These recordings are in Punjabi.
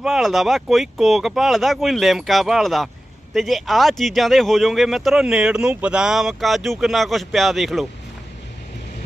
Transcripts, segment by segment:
ਭਾਲਦਾ ਵਾ ਕੋਈ ਕੋਕ ਭਾਲਦਾ ਕੋਈ ਲਿਮਕਾ ਭਾਲਦਾ। ਤੇ ਜੇ ਆਹ ਚੀਜ਼ਾਂ ਦੇ ਹੋ ਜਾਓਗੇ ਮਿੱਤਰੋ ਨੇੜ ਨੂੰ ਬਦਾਮ ਕਾਜੂ ਕਿੰਨਾ ਕੁਝ ਪਿਆ ਦੇਖ ਲਓ।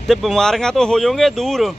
ਤੇ ਬਿਮਾਰੀਆਂ ਤੋਂ ਹੋ ਜਾਓਗੇ ਦੂਰ।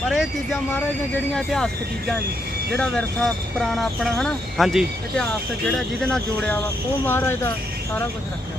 ਪਰ ਇਹ ਚੀਜ਼ਾਂ ਮਹਾਰਾਜ ਨੇ ਜਿਹੜੀਆਂ ਇਤਿਹਾਸਕ ਚੀਜ਼ਾਂ ਜੀ ਜਿਹੜਾ ਵਿਰਸਾ ਪੁਰਾਣਾ ਆਪਣਾ ਹਨਾ? ਹਾਂਜੀ। ਇਤਿਹਾਸ ਜਿਹੜਾ ਜਿਹਦੇ ਨਾਲ ਜੋੜਿਆ ਵਾ ਉਹ ਮਹਾਰਾਜ ਦਾ ਸਾਰਾ ਕੁਝ ਰੱਖਿਆ।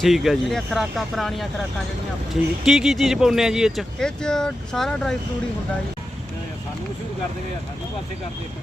ਠੀਕ ਹੈ ਜੀ। ਜਿਹੜੀਆਂ ਖਰਾਕਾਂ ਪੁਰਾਣੀਆਂ ਖਰਾਕਾਂ ਜਿਹੜੀਆਂ। ਠੀਕ। ਕੀ ਕੀ ਚੀਜ਼ ਪਾਉਨੇ ਆ ਜੀ ਇਹ ਚ? ਇਹ ਚ ਸਾਰਾ ਡਰਾਈ ਫਰੂਟ ਹੀ ਹੁੰਦਾ ਜੀ।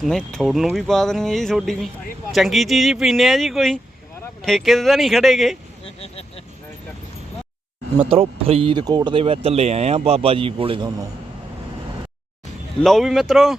ਨਹੀਂ ਤੁਹਾਨੂੰ ਵੀ ਪਾ ਦੇਣੀ ਹੈ ਜੀ ਤੁਹਾਡੀ ਵੀ। ਚੰਗੀ ਚੀਜ਼ ਹੀ ਪੀਨੇ ਆ ਜੀ ਕੋਈ। ਠੇਕੇ ਤੇ ਤਾਂ ਨਹੀਂ ਖੜੇਗੇ। ਮਿੱਤਰੋ ਫਰੀਦਕੋਟ ਦੇ ਵਿੱਚ ਲੈ ਆਏ ਆ ਬਾਬਾ ਜੀ ਕੋਲੇ ਤੁਹਾਨੂੰ। ਲਓ ਵੀ ਮਿੱਤਰੋ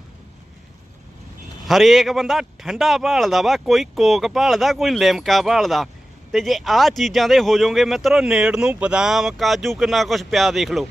ਹਰੇਕ ਬੰਦਾ ਠੰਡਾ ਭਾਲਦਾ ਵਾ ਕੋਈ ਕੋਕ ਭਾਲਦਾ ਕੋਈ ਲਿਮਕਾ ਭਾਲਦਾ। ਤੇ ਜੇ ਆਹ ਚੀਜ਼ਾਂ ਦੇ ਹੋ ਜਾਓਗੇ ਮਿੱਤਰੋ ਨੇੜ ਨੂੰ ਬਦਾਮ ਕਾਜੂ ਕਿੰਨਾ ਕੁਝ ਪਿਆ ਦੇਖ ਲਓ।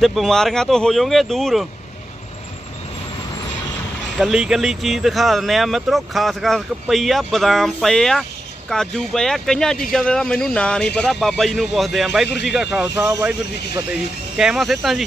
ਤੇ ਬਿਮਾਰੀਆਂ ਤੋਂ ਹੋ ਜਾਓਗੇ ਦੂਰ। ਕੱਲੀ ਕੱਲੀ ਚੀਜ਼ ਦਿਖਾ ਦਿੰਦੇ ਆ ਮਿੱਤਰੋ ਖਾਸ ਖਾਸ ਪਈ ਆ ਬਦਾਮ ਪਏ ਆ ਕਾਜੂ ਪਏ ਆ ਕਈਆਂ ਚੀਜ਼ਾਂ ਦੇ ਤਾਂ ਮੈਨੂੰ ਨਾਂ ਨਹੀਂ ਪਤਾ ਬਾਬਾ ਜੀ ਨੂੰ ਪੁੱਛਦੇ ਆ। ਵਾਹਿਗੁਰੂ ਜੀ ਕਾ ਖਾਲਸਾ ਵਾਹਿਗੁਰੂ ਜੀ ਕੀ ਫਤਿਹ ਜੀ। ਕਹਿਮਾ ਸਿੱਤਾਂ ਜੀ?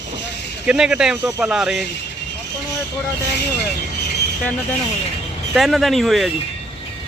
ਕਿੰਨੇ ਕ ਟਾਈਮ ਤੋਂ ਆਪਾਂ ਲਾ ਰਹੇ ਆ ਜੀ? ਆਪਾਂ ਨੂੰ ਇਹ ਥੋੜਾ ਟਾਈਮ ਹੀ ਹੋਇਆ ਜੀ। ਤਿੰਨ ਦਿਨ ਹੋਏ। ਤਿੰਨ ਦਿਨ ਹੀ ਹੋਏ ਆ ਜੀ।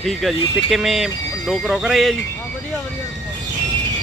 ਠੀਕ ਆ ਜੀ ਤੇ ਕਿਵੇਂ ਲੋਕ ਰੁਕ ਰਹੇ ਆ ਜੀ? ਹਾਂ ਵਧੀਆ ਵਧੀਆ।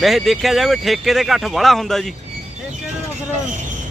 ਵੈਸੇ ਦੇਖਿਆ ਜਾਵੇ ਠੇਕੇ ਦੇ ਇਕੱਠ ਬੜਾ ਹੁੰਦਾ ਜੀ। ਕਿਹੜੇ ਦਾ ਫਿਰ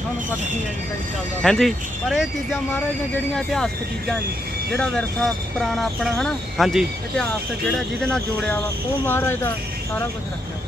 ਤੁਹਾਨੂੰ ਪਤਾ ਹੀ ਹੈ ਜੀ ਕਈ ਚੱਲਦਾ ਹਾਂਜੀ। ਪਰ ਇਹ ਚੀਜ਼ਾਂ ਮਹਾਰਾਜ ਨੇ ਜਿਹੜੀਆਂ ਇਤਿਹਾਸਕ ਚੀਜ਼ਾਂ ਜੀ ਜਿਹੜਾ ਵਿਰਸਾ ਪੁਰਾਣਾ ਆਪਣਾ ਹਨਾ? ਹਾਂਜੀ। ਇਤਿਹਾਸ ਜਿਹੜਾ ਜਿਹਦੇ ਨਾਲ ਜੋੜਿਆ ਵਾ ਉਹ ਮਹਾਰਾਜ ਦਾ ਸਾਰਾ ਕੁਝ ਰੱਖਿਆ।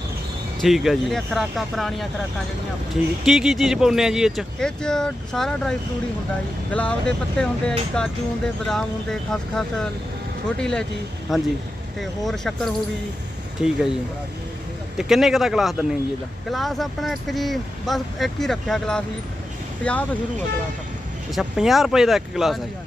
ਠੀਕ ਆ ਜੀ। ਜਿਹੜੀਆਂ ਖਰਾਕਾਂ ਪੁਰਾਣੀਆਂ ਖਰਾਕਾਂ ਜਿਹੜੀਆਂ। ਠੀਕ। ਕੀ ਕੀ ਚੀਜ਼ ਪਾਉਨੇ ਆ ਜੀ ਇਹ ਚ? ਇਹ ਚ ਸਾਰਾ ਡਰਾਈ ਫਰੂਟ ਹੀ ਹੁੰਦਾ ਜੀ। ਗੁਲਾਬ ਦੇ ਪੱਤੇ ਹੁੰਦੇ ਆ ਜੀ ਕਾਜੂ ਹੁੰਦੇ ਬਦਾਮ ਹੁੰਦੇ ਖਸਖਸ ਛੋਟੀ ਇਲਾਇਚੀ। ਹਾਂਜੀ। ਤੇ ਹੋਰ ਸ਼ੱਕਰ ਹੋ ਗਈ ਜੀ। ਠੀਕ ਹੈ ਜੀ। ਤੇ ਕਿੰਨੇ ਕ ਦਾ ਗਲਾਸ ਦਿੰਨੇ ਆ ਜੀ ਇਹਦਾ? ਗਲਾਸ ਆਪਣਾ ਇੱਕ ਜੀ ਬਸ ਇੱਕ ਹੀ ਰੱਖਿਆ ਗਲਾਸ ਜੀ। 50 ਤੋਂ ਸ਼ੁਰੂ ਆ ਗਲਾਸ ਅੱਛਾ 50 ਰੁਪਏ ਦਾ ਇੱਕ ਗਲਾਸ ਹੈ।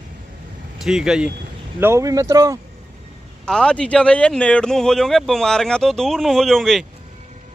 ਠੀਕ ਹੈ ਜੀ। ਲਓ ਵੀ ਮਿੱਤਰੋ ਆਹ ਚੀਜ਼ਾਂ ਦੇ ਜੇ ਨੇੜ ਨੂੰ ਹੋ ਜਾਓਗੇ ਬਿਮਾਰੀਆਂ ਤੋਂ ਦੂਰ ਨੂੰ ਹੋ ਜਾਓਗੇ।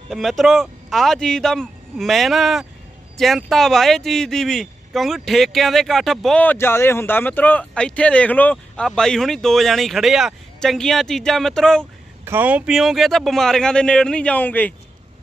ਤੇ ਮਿੱਤਰੋ ਆਹ ਚੀਜ਼ ਦਾ ਮੈਂ ਨਾ ਚਿੰਤਾ ਵਾ ਇਹ ਚੀਜ਼ ਦੀ ਵੀ ਕਿਉਂਕਿ ਠੇਕਿਆਂ ਦੇ ਇਕੱਠ ਬਹੁਤ ਜ਼ਿਆਦਾ ਹੁੰਦਾ। ਮਿੱਤਰੋ ਇੱਥੇ ਦੇਖ ਲਓ ਆ ਬਾਈ ਹੁਣੀ ਦੋ ਜਾਣੀ ਖੜੇ ਆ। ਚੰਗੀਆਂ ਚੀਜ਼ਾਂ ਮਿੱਤਰੋ ਖਾਓ ਪੀਓਗੇ ਤਾਂ ਬਿਮਾਰੀਆਂ ਦੇ ਨੇੜ ਨਹੀਂ ਜਾਓਗੇ।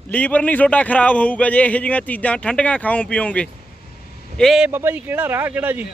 ਲੀਵਰ ਨਹੀਂ ਤੁਹਾਡਾ ਖਰਾਬ ਹੋਊਗਾ ਜੇ ਇਹੋ ਜਿਹੀਆਂ ਚੀਜ਼ਾਂ ਠੰਡੀਆਂ ਖਾਓ ਪੀਓਗੇ। ਇਹ ਬਾਬਾ ਜੀ ਕਿਹੜਾ ਰਾਹ ਕਿਹੜਾ ਜੀ?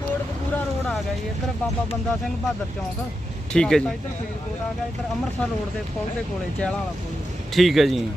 ਕੋਟਕਪੂਰਾ ਰੋਡ ਆ ਗਿਆ ਜੀ। ਇੱਧਰ ਬਾਬਾ ਬੰਦਾ ਸਿੰਘ ਬਹਾਦਰ ਚੌਂਕ। ਠੀਕ ਹੈ ਜੀ। ਇੱਧਰ ਫਰੀਦਕੋਟ ਆ ਗਿਆ ਇੱਧਰ ਅੰਮ੍ਰਿਤਸਰ ਰੋਡ ਦੇ ਪੁਲ ਦੇ ਕੋਲੇ ਚਹਿਲਾਂ ਵਾਲਾ ਪੁਲ। ਠੀਕ ਹੈ ਜੀ।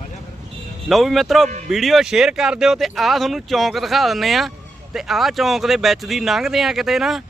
ਲਓ ਵੀ ਮਿੱਤਰੋ ਵੀਡੀਓ ਸ਼ੇਅਰ ਕਰ ਦਿਓ ਤੇ ਆਹ ਤੁਹਾਨੂੰ ਚੌਂਕ ਦਿਖਾ ਦਿੰਨੇ ਆ ਤੇ ਆਹ ਚੌਂਕ ਦੇ ਵਿੱਚ ਦੀ ਲੰਘਦੇ ਆ ਕਿਤੇ ਨਾ।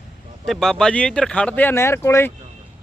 ਤੇ ਬਾਬਾ ਜੀ ਇੱਧਰ ਖੜਦੇ ਆ ਨਹਿਰ ਕੋਲੇ।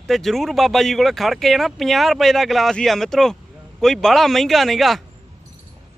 ਤੇ ਜਰੂਰ ਬਾਬਾ ਜੀ ਕੋਲੇ ਖੜ ਕੇ ਨਾ 50 ਰੁਪਏ ਦਾ ਗਲਾਸ ਹੀ ਆ ਮਿੱਤਰੋ। ਕੋਈ ਬਾਹਲਾ ਮਹਿੰਗਾ ਨਹੀਂਗਾ।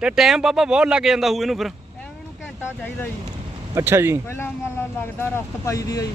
ਤੇ ਟਾਈਮ ਬਾਬਾ ਬਹੁਤ ਲੱਗ ਜਾਂਦਾ ਹੋਊ ਇਹਨੂੰ ਫਿਰ। ਘੰਟਾ ਚਾਹੀਦਾ ਜੀ। ਅੱਛਾ ਜੀ। ਪਹਿਲਾਂ ਮੰਨ ਲਓ ਲੱਗਦਾ ਰਸਤ ਪਾਈ ਦੀ ਆ ਜੀ।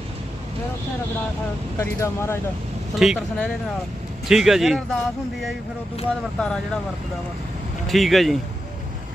ਫਿਰ ਉੱਥੇ ਰਗੜਾ ਅ, ਕਰੀਦਾ ਮਹਾਰਾਜ ਦਾ ਠੀਕ। ਸਲੋਤਰ ਸੁਨਹਿਰੇ ਦੇ ਨਾਲ। ਠੀਕ ਹੈ ਜੀ। ਫਿਰ ਅਰਦਾਸ ਹੁੰਦੀ ਆ ਜੀ ਫਿਰ ਉਸ ਤੋਂ ਬਾਅਦ ਵਰਤਾਰਾ ਜਿਹੜਾ ਵਰਤਦਾ ਵਾ। ਠੀਕ ਹੈ ਜੀ।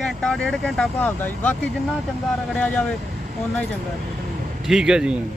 ਘੰਟਾ ਡੇਢ ਘੰਟਾ ਭਾਲਦਾ ਜੀ। ਬਾਕੀ ਜਿੰਨਾ ਚੰਗਾ ਰਗੜਿਆ ਜਾਵੇ ਓਨਾ ਹੀ ਚੰਗਾ ਠੀਕ ਹੈ ਜੀ।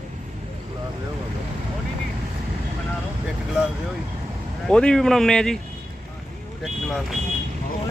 ਗਲਾਸ ਉਹਦੀ ਵੀ ਬਣਾਉਨੇ ਆ ਜੀ। ਇੱਕ ਗਲਾਸ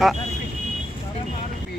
ਆ।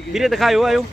ਵੀਰੇ ਦਿਖਾਇਓ ਆਇਓ।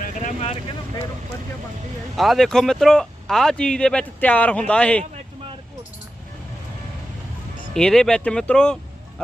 ਰਗੜਾ ਮਾਰ ਕੇ ਨਾ ਫਿਰ ਵਧੀਆ ਬਣਦੀ ਹੈ ਆਹ ਦੇਖੋ ਮਿੱਤਰੋ ਆਹ ਚੀਜ਼ ਦੇ ਵਿੱਚ ਤਿਆਰ ਹੁੰਦਾ ਇਹ। ਵਿੱਚ ਮਾਰ ਘੋਟਣਾ ਇਹਦੇ ਵਿੱਚ ਮਿੱਤਰੋ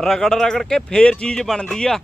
ਰਗੜ ਰਗੜ ਕੇ ਫੇਰ ਚੀਜ਼ ਬਣਦੀ ਆ।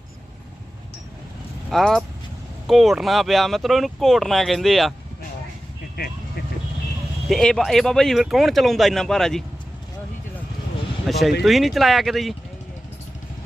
ਆ ਘੋਟਣਾ ਪਿਆ ਮਿੱਤਰੋ ਇਹਨੂੰ ਘੋਟਣਾ ਕਹਿੰਦੇ ਆ। ਤੇ ਇਹ ਬਾ- ਇਹ ਬਾਬਾ ਜੀ ਫਿਰ ਕੌਣ ਚਲਾਉਂਦਾ ਇੰਨਾ ਭਾਰਾ ਜੀ? ਅੱਛਾ ਜੀ ਤੁਸੀਂ ਨਹੀਂ ਚਲਾਇਆ ਕਿਤੇ ਜੀ?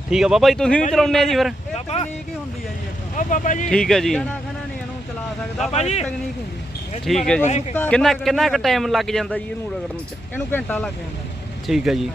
ਠੀਕ ਆ ਬਾਬਾ ਜੀ ਤੁਸੀਂ ਵੀ ਚਲਾਉਂਦੇ ਆ ਜੀ ਫਿਰ? ਤਕਨੀਕ ਹੀ ਹੁੰਦੀ ਹੈ ਜੀ ਇੱਕ। ਓ ਬਾਬਾ ਜੀ। ਠੀਕ ਹੈ ਜੀ। ਜਣਾ ਖਣਾ ਨਹੀਂ ਇਹਨੂੰ ਚਲਾ ਸਕਦਾ ਬਾਬਾ ਪਰ ਜੀ। ਤਕਨੀਕ ਹੁੰਦੀ ਹੈ। ਠੀਕ ਹੈ ਜੀ। ਕਿੰਨਾ ਕਿੰਨਾ ਕੁ ਟਾਈਮ ਲੱਗ ਜਾਂਦਾ ਜੀ ਇਹਨੂੰ ਰਗੜਨ ਚ? ਇਹਨੂੰ ਘੰਟਾ ਲੱਗ ਜਾਂਦਾ। ਠੀਕ ਹੈ ਜੀ।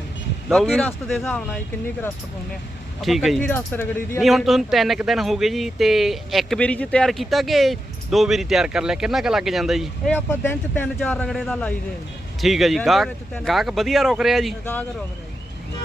ਲਓ ਵੀ ਰਸਤ ਦੇ ਹਿਸਾਬ ਨਾਲ ਜੀ ਕਿੰਨੀ ਕੁ ਰਸਤ ਪਾਉਂਦੇ ਆ। ਠੀਕ ਹੈ ਜੀ। ਰਸਤ ਰਗੜੀ ਦੀ ਨਹੀਂ ਹੁਣ ਤੇ- ਤੁਸੀਂ ਤਿੰਨ ਕੁ ਦਿਨ ਹੋ ਗਏ ਜੀ ਤੇ ਇੱਕ ਵਾਰੀ ਚ ਤਿਆਰ ਕੀਤਾ ਕਿ ਦੋ ਵਾਰੀ ਤਿਆਰ ਕਰ ਲਿਆ? ਕਿੰਨਾ ਕੁ ਲੱਗ ਜਾਂਦਾ ਜੀ? ਇਹ ਆਪਾਂ ਦਿਨ ਚ ਤਿੰਨ ਚਾਰ ਰਗੜੇ ਦਾ ਲਾਈ ਦੇ ਠੀਕ ਹੈ ਜੀ। ਦੇ ਗਾਹਕ ਗਾਹਕ ਵਧੀਆ ਰੁਕ ਰਿਹਾ ਜੀ। ਗਾਹ ਕਰੋ ਵੀਰੇ।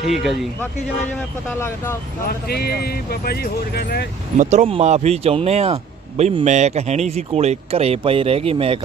ਠੀਕ ਹੈ ਜੀ। ਬਾਕੀ ਜਿਵੇਂ ਜਿਵੇਂ ਪਤਾ ਲੱਗਦਾ ਬਾਕੀ ਬਾਬਾ ਜੀ ਹੋਰ ਗੱਲ ਹੈ? ਮਿੱਤਰੋ ਮਾਫੀ ਚਾਹੁੰਦੇ ਆ ਬਈ ਮੈਕ ਹੈ ਨਹੀਂ ਸੀ ਕੋਲੇ ਘਰੇ ਪਏ ਰਹਿ ਗਏ ਮੈਕ।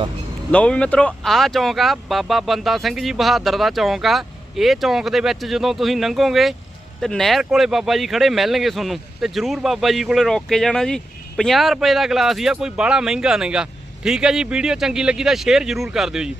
ਲਓ ਵੀ ਮਿੱਤਰੋ ਆਹ ਚੌਂਕ ਆ ਬਾਬਾ ਬੰਦਾ ਸਿੰਘ ਜੀ ਬਹਾਦਰ ਦਾ ਚੌਂਕ ਆ। ਇਹ ਚੌਂਕ ਦੇ ਵਿੱਚ ਜਦੋਂ ਤੁਸੀਂ ਲੰਘੋਗੇ ਤੇ ਨਹਿਰ ਕੋਲੇ ਬਾਬਾ ਜੀ ਖੜੇ ਮਿਲਣਗੇ ਤੁਹਾਨੂੰ। ਤੇ ਜਰੂਰ ਬਾਬਾ ਜੀ ਕੋਲੇ ਰੋਕ ਕੇ ਜਾਣਾ ਜੀ। 50 ਰੁਪਏ ਦਾ ਗਲਾਸ ਹੀ ਆ ਕੋਈ ਬਾਹਲਾ ਮਹਿੰਗਾ ਨਹੀਂਗਾ। ਠੀਕ ਹੈ ਜੀ ਵੀਡੀਓ ਚੰਗੀ ਲੱਗੀ ਤਾਂ ਸ਼ੇਅਰ ਜਰੂਰ ਕਰ ਦਿਓ ਜੀ।